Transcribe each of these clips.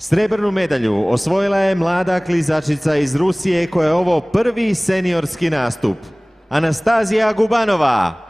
Srebrnu medalju osvojila je mlada klizačica iz Rusije koja je ovo prvi seniorski nastup. Anastazija Gubanova.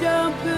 Jumping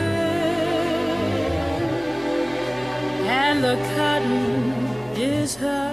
and the cotton is high.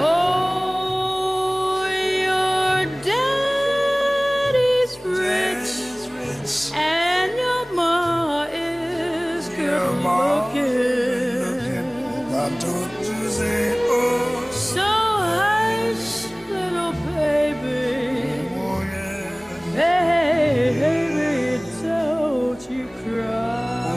Oh, your daddy's rich, and your ma is good looking.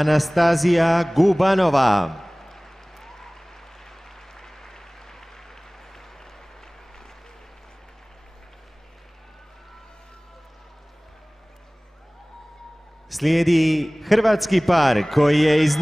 Anastazija Gubanova. Slijedi hrvatski par koji je iz